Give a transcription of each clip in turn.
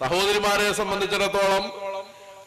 സഹോദരിമാരെ സംബന്ധിച്ചിടത്തോളം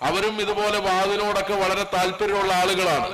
അവരും ഇതുപോലെ വാതിനോടൊക്കെ വളരെ താല്പര്യമുള്ള ആളുകളാണ്.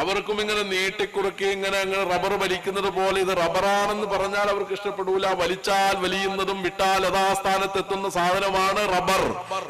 അവർക്കും ഇങ്ങനെ നീട്ടിക്കുറുക്കി ഇങ്ങനെ അങ്ങനെ റബ്ബർ വലിക്കുന്നത് പോലെ ഇത് റബ്ബറാണെന്ന് പറഞ്ഞാൽ അവർക്ക് ഇഷ്ടപ്പെടൂല. വലിച്ചാൽ വലിയുന്നതും വിട്ടാൽ യഥാസ്ഥാനത്ത് എത്തുന്ന സാധനമാണ് റബ്ബർ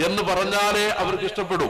എന്ന് പറഞ്ഞാലേ അവർക്ക് ഇഷ്ടപ്പെടൂ.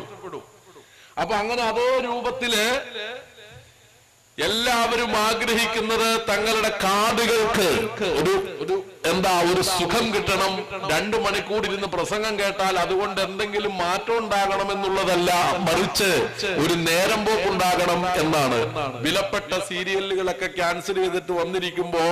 അപ്പൊ അങ്ങനെ അതേ രൂപത്തിൽ എല്ലാവരും ആഗ്രഹിക്കുന്നത് തങ്ങളുടെ കാതുകൾക്ക് ഒരു ഒരു എന്താ ഒരു സുഖം കിട്ടണം. രണ്ടു മണിക്കൂർ ഇരുന്ന് പ്രസംഗം കേട്ടാൽ അതുകൊണ്ട് എന്തെങ്കിലും മാറ്റം ഉണ്ടാകണം എന്നുള്ളതല്ല മറിച്ച് ഒരു നേരം പോക്കുണ്ടാകണം എന്നാണ്. വിലപ്പെട്ട സീരിയലുകളൊക്കെ ക്യാൻസൽ ചെയ്തിട്ട് വന്നിരിക്കുമ്പോ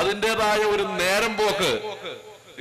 അതിന്റെതായ ഒരു നേരം പോക്ക്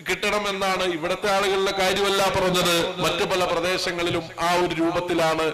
കിട്ടണം എന്നാണ് ഇവിടത്തെ ആളുകളുടെ കാര്യമല്ല പറഞ്ഞത്. മറ്റു പല പ്രദേശങ്ങളിലും ആ ഒരു രൂപത്തിലാണ്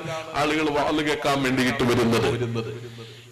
ആളുകൾ വാൾ കേൾക്കാൻ വേണ്ടിയിട്ട് വരുന്നത്.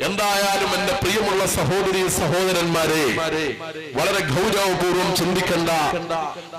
എന്തായാലും എന്റെ പ്രിയമുള്ള സഹോദരി സഹോദരന്മാരെ വളരെ ഗൗരവപൂർവം ചിന്തിക്കേണ്ട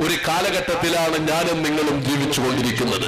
ഒരു കാലഘട്ടത്തിലാണ് ഞാനും നിങ്ങളും ജീവിച്ചുകൊണ്ടിരിക്കുന്നത്.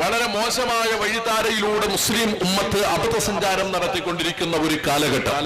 വളരെ മോശമായ വഴിത്താരയിലൂടെ മുസ്ലിം ഉമ്മത്ത് അബദ്ധസഞ്ചാരം നടത്തിക്കൊണ്ടിരിക്കുന്ന ഒരു കാലഘട്ടം.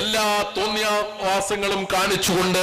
എല്ലാ തോന്നിയാവാസങ്ങളും കാണിച്ചുകൊണ്ട്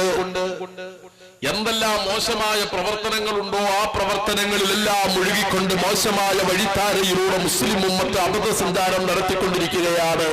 എന്തെല്ലാം മോശമായ പ്രവർത്തനങ്ങളുണ്ടോ ആ പ്രവർത്തനങ്ങളിലെല്ലാം മുഴുകിക്കൊണ്ട് മോശമായ വഴിത്താരയിലൂടെ മുസ്ലിം ഉമ്മത്ത് അബദ്ധസഞ്ചാരം നടത്തിക്കൊണ്ടിരിക്കുകയാണ്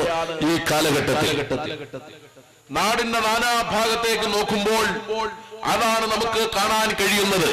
ഈ കാലഘട്ടത്തിൽ. നാടിന്റെ നാനാഭാഗത്തേക്ക് നോക്കുമ്പോൾ അതാണ് നമുക്ക് കാണാൻ കഴിയുന്നത്.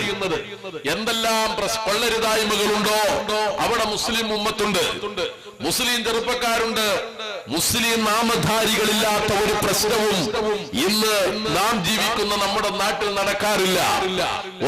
എന്തെല്ലാം കൊള്ളരുതായ്മകളുണ്ടോ? അവിടെ മുസ്ലിം ഉമ്മത്തുണ്ട്. മുസ്ലിം ചെറുപ്പക്കാരുണ്ട്. മുസ്ലിം നാമധാരികളില്ലാത്ത ഒരു പ്രശ്നവും ഇന്ന് നാം ജീവിക്കുന്ന നമ്മുടെ നാട്ടിൽ നടക്കാറില്ല.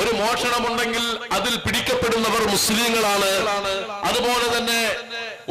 ഒരു മോഷണമുണ്ടെങ്കിൽ അതിൽ പിടിക്കപ്പെടുന്നവർ മുസ്ലിങ്ങളാണ്. അതുപോലെ തന്നെ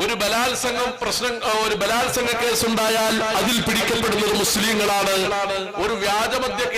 ഒരു ബലാത്സംഗം പ്രശ്നം ഒരു ബലാത്സംഗ കേസ് ഉണ്ടായാൽ അതിൽ പിടിക്കപ്പെടുന്നത് മുസ്ലിങ്ങളാണ്.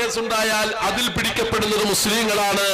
ഒരു വ്യാജമദ്യ കേസ് ഉണ്ടായാൽ അതിൽ പിടിക്കപ്പെടുന്നത് മുസ്ലിങ്ങളാണ്.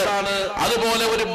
അതുപോലെ ഒരു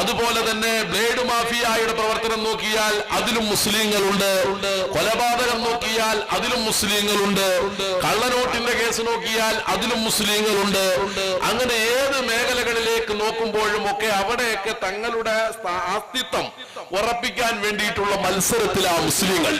അതുപോലെ തന്നെ ബ്ലേഡ് മാഫിയായുടെ പ്രവർത്തനം നോക്കിയാൽ അതിലും മുസ്ലിങ്ങളുണ്ട്. കൊലപാതകം നോക്കിയാൽ അതിലും മുസ്ലിങ്ങളുണ്ട്. കള്ളനോട്ടിന്റെ കേസ് നോക്കിയാൽ അതിലും മുസ്ലിങ്ങളുണ്ട്. അങ്ങനെ ഏത് മേഖലകളിലേക്ക് നോക്കുമ്പോഴും ഒക്കെ അവിടെയൊക്കെ തങ്ങളുടെ അസ്തിത്വം ഉറപ്പിക്കാൻ വേണ്ടിയിട്ടുള്ള മത്സരത്തിലാണ് മുസ്ലിങ്ങൾ.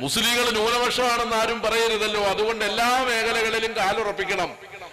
മുസ്ലിങ്ങൾ ന്യൂനപക്ഷമാണെന്ന് ആരും പറയരുതല്ലോ. അതുകൊണ്ട് എല്ലാ മേഖലകളിലും കാലുറപ്പിക്കണം.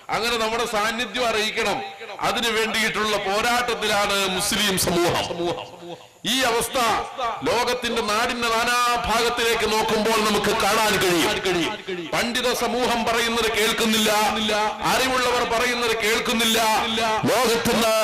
അങ്ങനെ നമ്മുടെ സാന്നിധ്യം അറിയിക്കണം. അതിനു വേണ്ടിയിട്ടുള്ള പോരാട്ടത്തിലാണ് മുസ്ലിം സമൂഹം. ഈ അവസ്ഥ ലോകത്തിന്റെ നാടിന്റെ നാനാഭാഗത്തിലേക്ക് നോക്കുമ്പോൾ നമുക്ക് കാണാൻ കഴിയും. പണ്ഡിത സമൂഹം പറയുന്നത് കേൾക്കുന്നില്ല. അറിവുള്ളവർ പറയുന്നത് കേൾക്കുന്നില്ല. ലോകത്തുനിന്ന്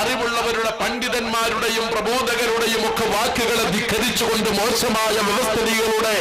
അറിവുള്ളവരുടെ പണ്ഡിതന്മാരുടെയും പ്രബോധകരുടെയും ഒക്കെ വാക്കുകളെ ധിക്കരിച്ചുകൊണ്ട് മോശമായ വ്യവസ്ഥിതികളുടെ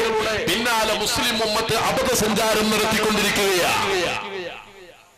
പിന്നാലെ മുസ്ലിം ഉമ്മത്ത് അബദ്ധസഞ്ചാരം നടത്തിക്കൊണ്ടിരിക്കുകയാണ്.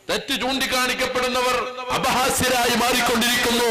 തെറ്റ് ചൂണ്ടിക്കാണിക്കപ്പെടുന്നവർ അപഹാസ്യരായി മാറിക്കൊണ്ടിരിക്കുന്നു.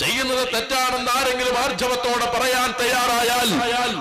ചെയ്യുന്നത് തെറ്റാണെന്ന് ആരെങ്കിലും ആർജവത്തോടെ പറയാൻ തയ്യാറായാൽ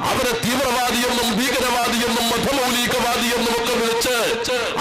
അവരെ തീവ്രവാദിയെന്നും ഭീകരവാദിയെന്നും മതമൗലികവാദിയെന്നും ഒക്കെ വിളിച്ച്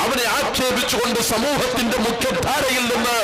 അവരെ ആക്ഷേപിച്ചുകൊണ്ട് സമൂഹത്തിന്റെ മുഖ്യധാരയിൽ നിന്ന്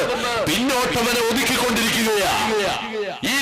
പിന്നോട്ടവനെ ഒതുക്കിക്കൊണ്ടിരിക്കുകയാണ് ഈ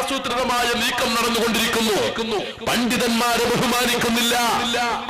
ആസൂത്രിതമായ നീക്കം നടന്നുകൊണ്ടിരിക്കുന്നു. പണ്ഡിതന്മാരെ ബഹുമാനിക്കുന്നില്ല.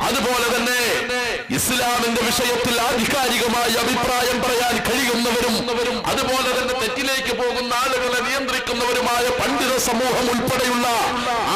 അതുപോലെ തന്നെ ഇസ്ലാമിന്റെ വിഷയത്തിൽ ആധികാരികമായ അഭിപ്രായം പറയാൻ കഴിയുന്നവരും അതുപോലെ തന്നെ തെറ്റിലേക്ക് പോകുന്ന ആളുകളെ നിയന്ത്രിക്കുന്നവരുമായ പണ്ഡിത സമൂഹം ഉൾപ്പെടെയുള്ള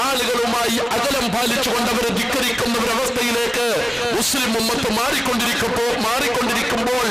ആളുകളുമായി പാലിച്ചുകൊണ്ട് അവരെ ധിക്കരിക്കുന്ന ഒരവസ്ഥയിലേക്ക് മുസ്ലിം ഉമ്മത്ത് മാറിക്കൊണ്ടിരിക്കുമ്പോൾ മാറിക്കൊണ്ടിരിക്കുമ്പോൾ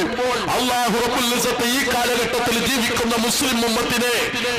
അള്ളാഹു റബ്ബുൽ ഇസ്സത്ത് ഈ കാലഘട്ടത്തിൽ ജീവിക്കുന്ന മുസ്ലിം ഉമ്മത്തിനെ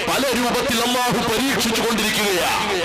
പല രൂപത്തിൽ അള്ളാഹു പരീക്ഷിച്ചു കൊണ്ടിരിക്കുകയാണ്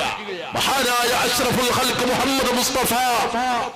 മഹാനായ അഷ്റഫുൽ ഹൽക്ക് മുഹമ്മദ് മുസ്തഫ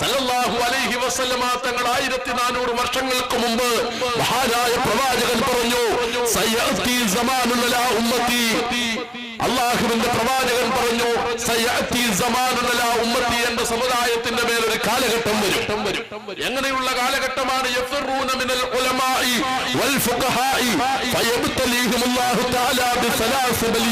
സല്ലല്ലാഹു അലൈഹി വസല്ലമ തങ്ങൾ ആയിരത്തി നാനൂറ് വർഷങ്ങൾക്ക് മുമ്പ് മഹാനായ പ്രവാചകൻ പറഞ്ഞു സയഅതി സമാനുൻ അലാ ഉമ്മത്തി. അള്ളാഹുവിന്റെ പ്രവാചകൻ പറഞ്ഞു അലാ ഉമ്മത്തി എന്റെ സമുദായത്തിന്റെ മേൽ ഒരു കാലഘട്ടം വരും. എങ്ങനെയുള്ള കാലഘട്ടമാണ്?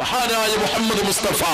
മഹാനായ മുഹമ്മദ് മുസ്തഫ.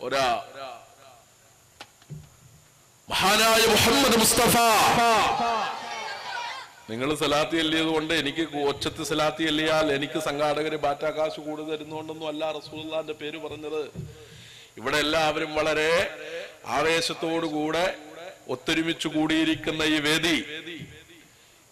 ഒരാ. മഹാനായ മുഹമ്മദ് മുസ്തഫ. നിങ്ങൾ സലാത്തി അല്ലിയത് കൊണ്ട് എനിക്ക് ഒച്ചത്ത് സലാത്തി അല്ലിയാൽ എനിക്ക് സംഘാടകര് ബാറ്റാകാശ് കൂടുതൽ തരുന്നുണ്ടെന്നും അല്ല റസൂല്ലാന്റെ പേര് പറഞ്ഞത്. ഇവിടെ എല്ലാവരും വളരെ ആവേശത്തോടുകൂടെ ഒത്തൊരുമിച്ച് കൂടിയിരിക്കുന്ന ഈ വേദി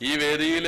ഈ വേദിയിൽ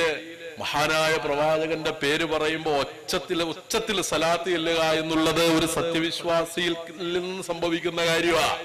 മഹാനായ പ്രവാചകന്റെ പേര് പറയുമ്പോൾ ഒച്ചത്തിൽ ഉച്ചത്തിൽ സലാത്തി ചെല്ലുക എന്നുള്ളത് ഒരു സത്യവിശ്വാസിയിൽ നിന്ന് സംഭവിക്കുന്ന കാര്യമാണ്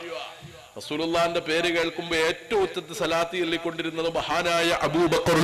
റസൂലുള്ളാന്റെ പേര് കേൾക്കുമ്പോ ഏറ്റവും ഉച്ചത്തിൽ സലാത്തി എല്ലിക്കൊണ്ടിരുന്നത് മഹാനായ അബൂബക്കർ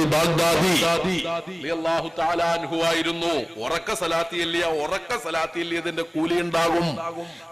ആയിരുന്നു ഉറക്ക സലാത്തി എല്ലിയ ഉറക്ക സലാത്തി എല്ലിയതിന്റെ കൂലി ഉണ്ടാകും.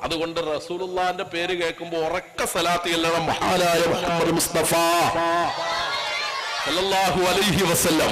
അതുകൊണ്ട് റസൂലുള്ളാന്റെ പേര് കേൾക്കുമ്പോ ഉറക്ക സലാത്തി എല്ലണം മഹാനായ മുഹമ്മദ് മുസ്തഫ. അലൈഹി വസല്ലം.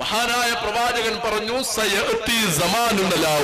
മഹാനായ പ്രവാചകൻ പറഞ്ഞു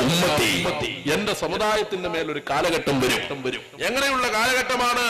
ഉമ്മത്തി. എന്റെ സമുദായത്തിന്റെ മേൽ ഒരു കാലഘട്ടം വരും. വരും എങ്ങനെയുള്ള കാലഘട്ടമാണ്?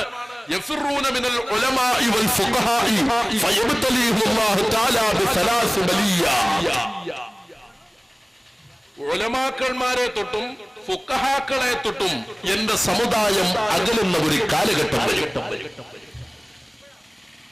ഉലമാക്കന്മാരെ തൊട്ടും ഫുഖഹാക്കളെ തൊട്ടും എന്റെ സമുദായം അകലുന്ന ഒരു കാലഘട്ടം വരും.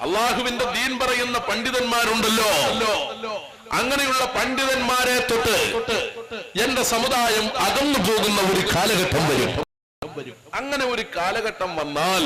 അള്ളാഹുവിന്റെ ദീൻ പറയുന്ന പണ്ഡിതന്മാരുണ്ടല്ലോ. അങ്ങനെയുള്ള പണ്ഡിതന്മാരെ തൊട്ട് എന്റെ സമുദായം അകന്നു പോകുന്ന ഒരു കാലഘട്ടം വരും. അങ്ങനെ ഒരു കാലഘട്ടം വന്നാൽ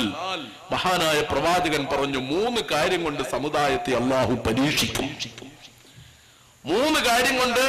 മഹാനായ പ്രവാചകൻ പറഞ്ഞു മൂന്ന് കാര്യം കൊണ്ട് സമുദായത്തെ അള്ളാഹു പരീക്ഷിക്കും. മൂന്ന് കാര്യം കൊണ്ട്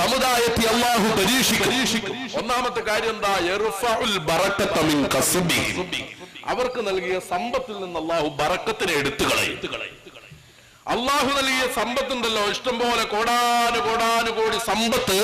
സമുദായത്തെ അള്ളാഹു പരീക്ഷിക്കും. ഒന്നാമത്തെ കാര്യം എന്താ? അവർക്ക് നൽകിയ സമ്പത്തിൽ നിന്ന് അള്ളാഹു ബറക്കത്തിനെ എടുത്തു കളയും. അള്ളാഹു നൽകിയ സമ്പത്തുണ്ടല്ലോ. ഇഷ്ടം പോലെ കോടാനു കോടാനു കോടി സമ്പത്ത്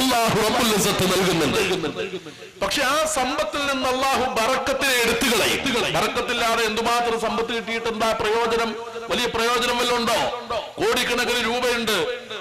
അള്ളാഹു നൽകുന്നുണ്ട്. പക്ഷെ ആ സമ്പത്തിൽ നിന്ന് അള്ളാഹു ബറക്കത്തിനെ എടുത്തു കളയും. ബറക്കത്തില്ലാതെ എന്തുമാത്രം സമ്പത്ത് കിട്ടിയിട്ട് എന്താ പ്രയോജനം? വലിയ പ്രയോജനം വല്ലതും ഉണ്ടോ? കോടിക്കണക്കിന് രൂപയുണ്ട്.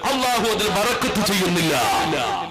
അള്ളാഹു അതിൽ ബറക്കത്ത് ചെയ്യുന്നില്ല.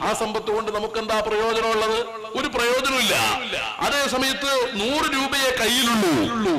ആ സമ്പത്ത് കൊണ്ട് നമുക്ക് എന്താ പ്രയോജനമുള്ളത്? ഒരു പ്രയോജനമില്ല അതേ സമയത്ത് നൂറ് രൂപയെ കയ്യിലുള്ളൂ.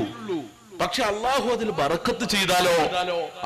പക്ഷെ അള്ളാഹു അതിൽ ബറക്കത്ത് ചെയ്താലോ?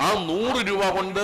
ആ നൂറ് രൂപ കൊണ്ട്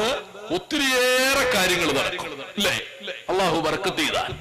ഒത്തിരിയേറെ കാര്യങ്ങൾ നടക്കും. അല്ലേ അള്ളാഹു ബറക്കത്ത് ചെയ്താൽ.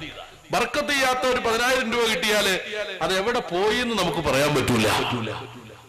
ബറക്കത്ത് ചെയ്യാത്ത ഒരു പതിനായിരം രൂപ കിട്ടിയാൽ അത് എവിടെ പോയി എന്ന് നമുക്ക് പറയാൻ പറ്റൂല.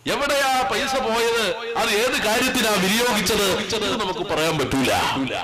എവിടെയാ പൈസ പോയത്? അത് ഏത് കാര്യത്തിനാ വിനിയോഗിച്ചത്? നമുക്ക് പറയാൻ പറ്റൂല.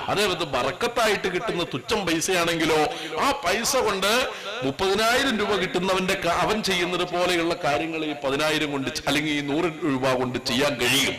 അതേപോലെ ബറക്കത്തായിട്ട് കിട്ടുന്ന തുച്ഛം പൈസയാണെങ്കിലോ ആ പൈസ കൊണ്ട് മുപ്പതിനായിരം രൂപ കിട്ടുന്നവന്റെ അവൻ ചെയ്യുന്നത് പോലെയുള്ള കാര്യങ്ങൾ ഈ പതിനായിരം കൊണ്ട് അല്ലെങ്കിൽ ഈ നൂറ് രൂപ കൊണ്ട് ചെയ്യാൻ കഴിയും.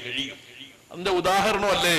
അതിന്റെ ഉദാഹരണമല്ലേ?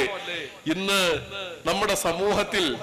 ഇന്ന് നമ്മുടെ സമൂഹത്തിൽ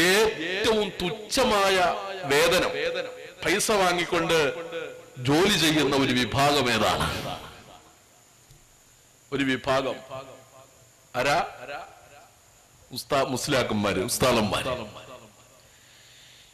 ഏറ്റവും തുച്ഛമായ വേതനം പൈസ വാങ്ങിക്കൊണ്ട് ജോലി ചെയ്യുന്ന ഒരു വിഭാഗം ഏതാണ്? ഒരു വിഭാഗം. മുസ്ലിയാക്കന്മാര് ഉസ്താദന്മാര്.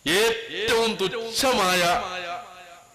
ഏറ്റവും തുച്ഛമായ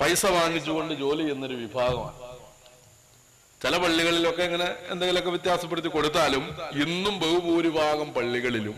പൈസ വാങ്ങിച്ചുകൊണ്ട് ജോലി ചെയ്യുന്നൊരു വിഭാഗമാണ്. ചില പള്ളികളിലൊക്കെ ഇങ്ങനെ എന്തെങ്കിലുമൊക്കെ വ്യത്യാസപ്പെടുത്തി കൊടുത്താലും ഇന്നും ബഹുഭൂരിഭാഗം പള്ളികളിലും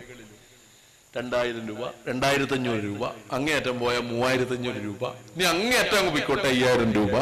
രണ്ടായിരം രൂപ രണ്ടായിരത്തി അഞ്ഞൂറ് രൂപ അങ്ങേയറ്റം പോയ മൂവായിരത്തി അഞ്ഞൂറ് രൂപ ഇനി അങ്ങേയറ്റം അങ്ങ് പോയിക്കോട്ടെ അയ്യായിരം രൂപ.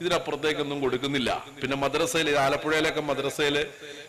ഇതിനപ്പുറത്തേക്കൊന്നും കൊടുക്കുന്നില്ല. പിന്നെ മദ്രസയിൽ ആലപ്പുഴയിലൊക്കെ മദ്രസയിൽ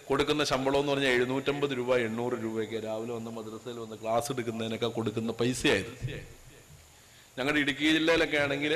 കൊടുക്കുന്ന ശമ്പളം എന്ന് പറഞ്ഞാൽ എഴുന്നൂറ്റമ്പത് രൂപ എണ്ണൂറ് രൂപയൊക്കെ രാവിലെ വന്ന് മദ്രസയിൽ വന്ന് ക്ലാസ് എടുക്കുന്നതിനൊക്കെ കൊടുക്കുന്ന പൈസയായത്. ഞങ്ങളുടെ ഇടുക്കി ജില്ലയിലൊക്കെ ആണെങ്കിൽ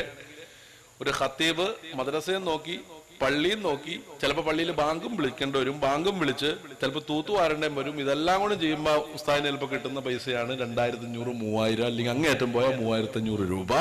ഒരു ഖത്തീബ് മദ്രസയും നോക്കി പള്ളിയും നോക്കി ചിലപ്പോൾ പള്ളിയിൽ ബാങ്കും വിളിക്കേണ്ടി വരും. ബാങ്കും വിളിച്ച് ചിലപ്പോൾ തൂത്തുവാരണ്ടേം വരും. ഇതെല്ലാം കൂടെ ചെയ്യുമ്പോൾ ഉസ്താദിന് ചിലപ്പോൾ കിട്ടുന്ന പൈസയാണ് രണ്ടായിരത്തി അഞ്ഞൂറ് മൂവായിരം അല്ലെങ്കിൽ അങ്ങേറ്റം പോയാൽ മൂവായിരത്തി അഞ്ഞൂറ് രൂപ.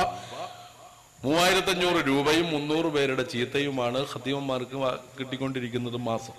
മൂവായിരത്തി അഞ്ഞൂറ് രൂപയും മുന്നൂറ് പേരുടെ ചീത്തയുമാണ് ഹത്തീമന്മാർക്ക് കിട്ടിക്കൊണ്ടിരിക്കുന്നത് മാസം.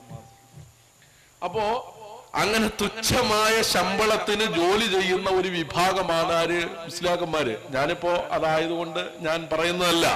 അപ്പോ അങ്ങനെ തുച്ഛമായ ശമ്പളത്തിന് ജോലി ചെയ്യുന്ന ഒരു വിഭാഗമാണ് ആര്? മുസ്ലിയാക്കന്മാര് ഞാനിപ്പോ അതായതുകൊണ്ട് ഞാൻ പറയുന്നതല്ല.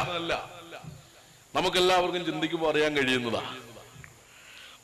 നമുക്കെല്ലാവർക്കും ചിന്തിക്കുമ്പോൾ അറിയാൻ കഴിയുന്നതാ.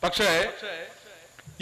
പക്ഷേ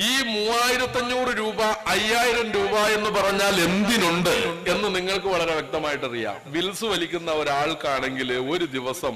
ഈ മൂവായിരത്തി അഞ്ഞൂറ് രൂപ അയ്യായിരം രൂപ എന്ന് പറഞ്ഞാൽ എന്തിനുണ്ട് എന്ന് നിങ്ങൾക്ക് വളരെ വ്യക്തമായിട്ട് അറിയാം വിൽസ് വലിക്കുന്ന ഒരാൾക്കാണെങ്കിൽ ഒരു ദിവസം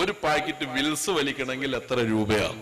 ഒരു പാക്കറ്റ് വിൽസ് വലിക്കണമെങ്കിൽ എത്ര രൂപയാണ്?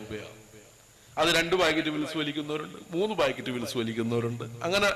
അത് രണ്ട് പാക്കറ്റ് വിൽസ് വലിക്കുന്നവരുണ്ട് മൂന്ന് പാക്കറ്റ് വിൽസ് വലിക്കുന്നവരുണ്ട്. അങ്ങനെ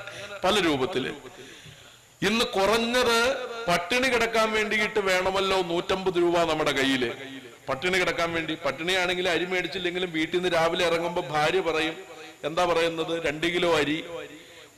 പല രൂപത്തിൽ. ഇന്ന് കുറഞ്ഞത് പട്ടിണി കിടക്കാൻ വേണ്ടിയിട്ട് വേണമല്ലോ നൂറ്റമ്പത് രൂപ നമ്മുടെ കയ്യിൽ. പട്ടിണി കിടക്കാൻ വേണ്ടി പട്ടിണിയാണെങ്കിൽ അരി മേടിച്ചില്ലെങ്കിലും വീട്ടിൽ നിന്ന് രാവിലെ ഇറങ്ങുമ്പോൾ ഭാര്യ പറയും എന്താ പറയുന്നത്? രണ്ട് കിലോ അരി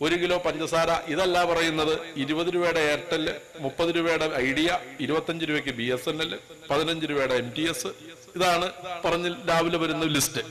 ഒരു കിലോ പഞ്ചസാര ഇതല്ല പറയുന്നത്. ഇരുപത് രൂപയുടെ എയർടെൽ മുപ്പത് രൂപയുടെ ഐഡിയ ഇരുപത്തഞ്ച് രൂപയ്ക്ക് ബി എസ് എൻ എൽ പതിനഞ്ച് രൂപയുടെ എം ടി എസ് ഇതാണ് പറഞ്ഞ് രാവിലെ വരുന്ന ലിസ്റ്റ്.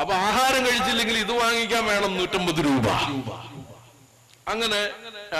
അപ്പൊ ആഹാരം കഴിച്ചില്ലെങ്കിൽ ഇത് വാങ്ങിക്കാൻ വേണം നൂറ്റമ്പത് രൂപ. അങ്ങനെ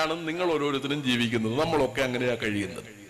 ആണ് നിങ്ങൾ ഓരോരുത്തരും ജീവിക്കുന്നത്. നമ്മളൊക്കെ അങ്ങനെയാ കഴിയുന്നത്.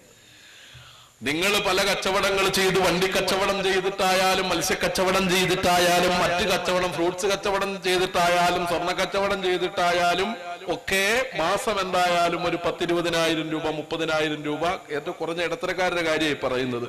നിങ്ങൾ പല കച്ചവടങ്ങൾ ചെയ്ത് വണ്ടി കച്ചവടം ചെയ്തിട്ടായാലും മത്സ്യ കച്ചവടം ചെയ്തിട്ടായാലും മറ്റ് കച്ചവടം ഫ്രൂട്ട്സ് കച്ചവടം ചെയ്തിട്ടായാലും സ്വർണ കച്ചവടം ചെയ്തിട്ടായാലും ഒക്കെ മാസം എന്തായാലും ഒരു പത്തിരുപതിനായിരം രൂപ മുപ്പതിനായിരം രൂപ ഏറ്റവും കുറഞ്ഞ ഇടത്തരക്കാരുടെ കാര്യമായി പറയുന്നത്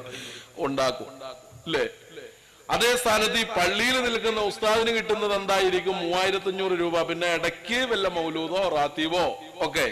ഉണ്ടാക്കും. അല്ലേ അതേ സ്ഥാനത്ത് ഈ പള്ളിയിൽ നിൽക്കുന്ന ഉസ്താദിന് കിട്ടുന്നത് എന്തായിരിക്കും? മൂവായിരത്തി അഞ്ഞൂറ് രൂപ. പിന്നെ ഇടയ്ക്ക് വല്ല മൗലൂദോ റാത്തീവോ ഒക്കെ.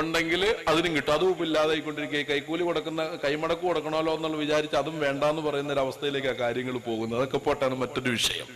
ഉണ്ടെങ്കിൽ അതിനും കിട്ടും. അതും ഇല്ലാതെ ആയിക്കൊണ്ടിരിക്കുക കൈക്കൂലി കൊടുക്കുന്ന കൈമടക്ക് കൊടുക്കണമല്ലോ എന്നുള്ള വിചാരിച്ച് അതും വേണ്ടാന്ന് പറയുന്ന ഒരു അവസ്ഥയിലേക്ക് ആ കാര്യങ്ങൾ പോകുന്നത്. അതൊക്കെ പോട്ടാണ് മറ്റൊരു വിഷയം.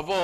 അപ്പോ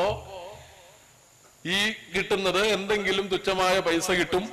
ഈ കിട്ടുന്നത് എന്തെങ്കിലും തുച്ഛമായ പൈസ കിട്ടും.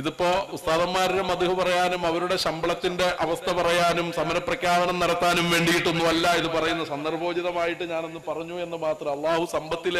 ഇതിപ്പോ ഉസ്താദന്മാരുടെ മധു പറയാനും അവരുടെ ശമ്പളത്തിന്റെ അവസ്ഥ പറയാനും സമരപ്രഖ്യാപനം നടത്താനും വേണ്ടിയിട്ടൊന്നുമല്ല ഇത് പറയുന്ന സന്ദർഭോചിതമായിട്ട് ഞാനൊന്ന് പറഞ്ഞു എന്ന് മാത്രം. അള്ളാഹു സമ്പത്തിൽ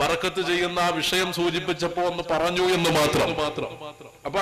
ബറക്കത്ത് ചെയ്യുന്ന ആ വിഷയം സൂചിപ്പിച്ചപ്പോ ഒന്ന് പറഞ്ഞു എന്ന് മാത്രം മാത്രം. അപ്പൊ